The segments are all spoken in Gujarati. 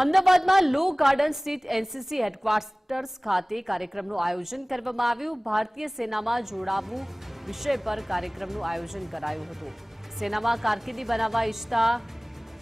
અમદાવાદમાં લો ગાર્ડન સ્થિત એનસીસી હેડક્વાર્ટર્સ ખાતે કાર્યક્રમનું આયોજન કરવામાં આવ્યું. ભારતીય સેનામાં જોડાવવું વિષય પર કાર્યક્રમનું આયોજન કરાયું હતું. સેનામાં કારકિર્દી બનાવવા ઈચ્છતા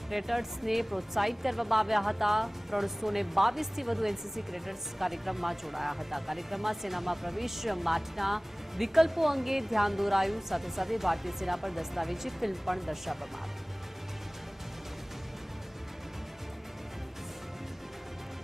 ક્રેટર્સને પ્રોત્સાહિત કરવામાં આવ્યા હતા. ત્રણસો ને બાવીસથી વધુ એનસીસી ક્રેટર્સ કાર્યક્રમમાં જોડાયા હતા. કાર્યક્રમમાં સેનામાં પ્રવેશ માટેના વિકલ્પો અંગે ધ્યાન દોરાયું. સાથે સાથે ભારતીય સેના પર દસ્તાવેજી ફિલ્મ પણ દર્શાવવામાં આવી.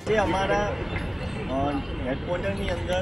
તે અમારા હેડક્વાર્ટરની અંદર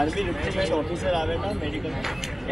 આર્મી રિક્રુટમેન્ટ ઓફિસર આવેલા મેડિકલ.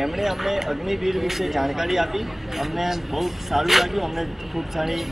એમણે અમને અગ્નિવીર વિશે જાણકારી આપી. અમને બહુ સારું લાગ્યું. અમને ખૂબ સારી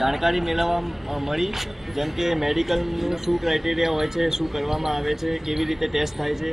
જાણકારી મેળવવા મળી. જેમ કે મેડિકલનું શું ક્રાઇટેરિયા હોય છે, શું કરવામાં આવે છે, કેવી રીતે ટેસ્ટ થાય છે,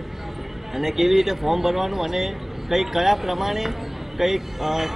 અને કેવી રીતે ફોર્મ ભરવાનું, અને કઈ કયા પ્રમાણે કઈ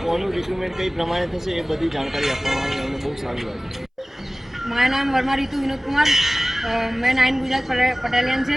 કોનું રિક્રુટમેન્ટ કઈ પ્રમાણે થશે એ બધી જાણકારી આપવામાં આવી. અમને બહુ સારું લાગ્યું. મારું નામ વર્મા રીતુ વિનોદ કુમાર मैं नाइन गुजरात बटालियन से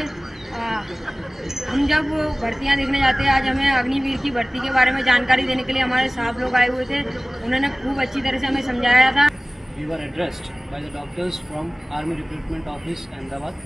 हम जब भर्तियाँ देखने जाते हैं, आज हमें अग्निवीर की भर्ती के बारे में जानकारी देने के लिए हमारे साहब लोग आए हुए थे। उन्होंने खूब अच्छी तरह से हमें समझाया था। We are addressed by the doctors from army recruitment office Ahmedabad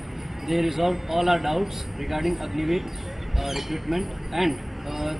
they resolve all our doubts regarding Agniveer recruitment and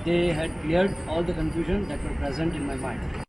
they had clear all the confusion that were present in my mind